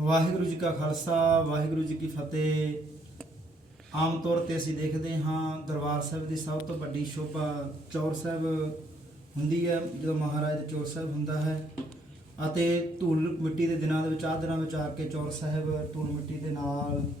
ਵਾਹਿਗੁਰੂ ਜੀ ਕਾ ਖਾਲਸਾ, ਵਾਹਿਗੁਰੂ ਜੀ ਕੀ ਫਤਿਹ। ਆਮ ਤੌਰ ਤੇ ਅਸੀਂ ਦੇਖਦੇ ਹਾਂ, ਦਰਬਾਰ ਸਾਹਿਬ ਦੀ ਸਭ ਤੋਂ ਵੱਡੀ ਸ਼ੋਭਾ ਚੌਰ ਸਾਹਿਬ ਹੁੰਦੀ ਹੈ, ਜਦੋਂ ਮਹਾਰਾਜ ਚੌਰ ਸਾਹਿਬ ਹੁੰਦਾ ਹੈ। ਅਤੇ ਧੂਲ ਮਿੱਟੀ ਦੇ ਦਿਨਾਂ ਦੇ ਵਿੱਚ, ਆਹ ਦਿਨਾਂ ਵਿੱਚ ਆ ਕੇ ਚੌਰ ਸਾਹਿਬ ਧੂਲ ਮਿੱਟੀ ਦੇ ਨਾਲ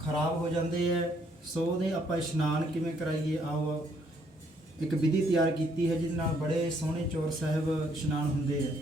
ਖਰਾਬ ਹੋ ਜਾਂਦੇ ਹੈ। ਸੋ ਉਹਦੇ ਆਪਾਂ ਇਸ਼ਨਾਨ ਕਿਵੇਂ ਕਰਾਈਏ? ਆਓ ਇੱਕ ਵਿਧੀ ਤਿਆਰ ਕੀਤੀ ਹੈ, ਜਿਹਦੇ ਨਾਲ ਬੜੇ ਸੋਹਣੇ ਚੌਰ ਸਾਹਿਬ ਇਸ਼ਨਾਨ ਹੁੰਦੇ ਹੈ।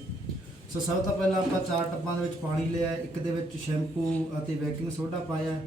ਸੋ ਸਭ ਤੋਂ ਪਹਿਲਾਂ ਆਪਾਂ ਚਾਰ ਟੱਬਾਂ ਦੇ ਵਿੱਚ ਪਾਣੀ ਲਿਆ ਇੱਕ ਦੇ ਵਿੱਚ ਸ਼ੈਂਪੂ ਅਤੇ ਬੇਕਿੰਗ ਸੋਡਾ ਪਾਇਆ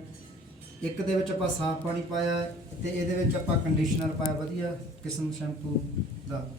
ਇੱਕ ਦੇ ਵਿੱਚ ਆਪਾਂ ਸਾਫ਼ ਪਾਣੀ ਪਾਇਆ ਤੇ ਇਹਦੇ ਵਿੱਚ ਆਪਾਂ ਕੰਡੀਸ਼ਨਰ ਪਾਇਆ। ਵਧੀਆ ਕਿਸਮ ਸ਼ੈਂਪੂ ਦਾ।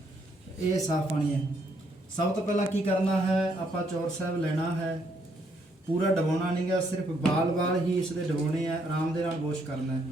ਇਹ ਸਾਫ਼ ਪਾਣੀ ਹੈ। ਸਭ ਤੋਂ ਪਹਿਲਾਂ ਕੀ ਕਰਨਾ ਹੈ? ਆਪਾਂ ਚੌਰ ਸਾਹਿਬ ਲੈਣਾ ਹੈ। ਪੂਰਾ ਡਬਾਉਣਾ ਨਹੀਂਗਾ ਸਿਰਫ ਬਾਲ-ਬਾਲ ਹੀ ਇਸ ਦੇ ਡਬਾਉਣੇ ਆ। ਆਰਾਮ ਦੇ ਨਾਲ ਵਾਸ਼ ਕਰਨਾ ਹੈ।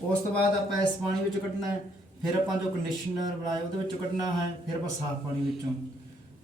ਉਸ ਤੋਂ ਬਾਅਦ ਆਪਾਂ ਇਸ ਪਾਣੀ ਵਿੱਚੋਂ ਕੱਢਣਾ ਹੈ। ਫਿਰ ਆਪਾਂ ਜੋ ਕੰਡੀਸ਼ਨਰ ਬਣਾਇਆ ਉਹਦੇ ਵਿੱਚੋਂ ਕੱਢਣਾ ਹੈ। ਫਿਰ ਆਪਾਂ ਸਾਫ਼ ਪਾਣੀ ਵਿੱਚੋਂ।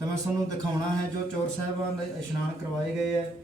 ਤਾਂ ਮੈਂ ਤੁਹਾਨੂੰ ਦਿਖਾਉਣਾ ਹੈ ਜੋ ਚੌਰ ਸਾਹਿਬਾਂ ਦੇ ਇਸ਼ਨਾਨ ਕਰਵਾਏ ਗਏ ਹੈ।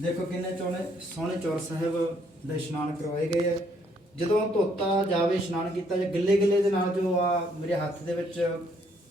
ਦੇਖੋ ਕਿੰਨੇ ਚੋਣੇ, ਸੋਹਣੇ ਚੌਰ ਸਾਹਿਬ ਦੇ ਇਸ਼ਨਾਨ ਕਰਵਾਏ ਗਏ ਹੈ। ਜਦੋਂ ਧੋਤਾ ਜਾਵੇ, ਇਸ਼ਨਾਨ ਕੀਤਾ ਜਾਂ ਗਿੱਲੇ ਗਿੱਲੇ ਦੇ ਨਾਲ ਜੋ ਆ ਮੇਰੇ ਹੱਥ ਦੇ ਵਿੱਚ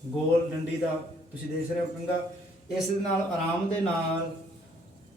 ਗੋਲ ਡੰਡੀ ਦਾ ਤੁਸੀਂ ਦੇਖ ਰਹੇ ਹੋ ਕੰਗਾ, ਇਸ ਦੇ ਨਾਲ ਆਰਾਮ ਦੇ ਨਾਲ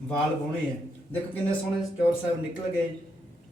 ਵਾਲ ਬੋਣੇ ਹੈ। ਦੇਖੋ ਕਿੰਨੇ ਸੋਹਣੇ ਚੌਰ ਸਾਹਿਬ ਨਿਕਲ ਗਏ।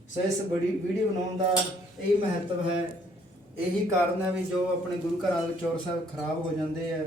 ਸੋ ਇਸ ਬੜੀ ਵੀਡੀਓ ਬਣਾਉਣ ਦਾ ਇਹ ਮਹੱਤਵ ਹੈ, ਇਹੀ ਕਾਰਨ ਹੈ ਵੀ ਜੋ ਆਪਣੇ ਗੁਰੂ ਘਰਾਂ ਦੇ ਚੌਰ ਸਾਹਿਬ ਖਰਾਬ ਹੋ ਜਾਂਦੇ ਆ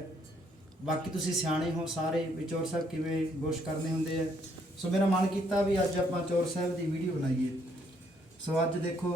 ਬਾਕੀ ਤੁਸੀਂ ਸਿਆਣੇ ਹੋ ਸਾਰੇ ਵੀ ਚੌਰ ਸਾਹਿਬ ਕਿਵੇਂ ਬੁਸ਼ ਕਰਨੇ ਹੁੰਦੇ ਆ। ਸੋ ਮੇਰਾ ਮਨ ਕੀਤਾ ਵੀ ਅੱਜ ਆਪਾਂ ਚੌਰ ਸਾਹਿਬ ਦੀ ਵੀਡੀਓ ਬਣਾਈਏ। ਸੋ ਅੱਜ ਦੇਖੋ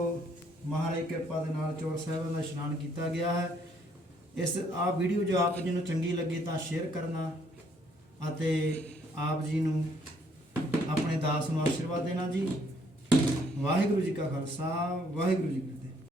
ਮਹਾਰਾਜ ਕਿਰਪਾ ਦੇ ਨਾਲ ਚੌਰ ਸਾਹਿਬਾਂ ਦਾ ਇਸ਼ਨਾਨ ਕੀਤਾ ਗਿਆ ਹੈ। ਇਸ ਆ ਵੀਡੀਓ ਜੋ ਆਪ ਜੀ ਨੂੰ ਚੰਗੀ ਲੱਗੇ ਤਾਂ ਸ਼ੇਅਰ ਕਰਨਾ ਅਤੇ ਆਪ ਜੀ ਨੂੰ ਆਪਣੇ ਦਾਸ ਨੂੰ ਆਸ਼ੀਰਵਾਦ ਦੇਣਾ ਜੀ। ਵਾਹਿਗੁਰੂ ਜੀ ਕਾ ਖਾਲਸਾ, ਵਾਹਿਗੁਰੂ ਜੀ ਕੀ